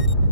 you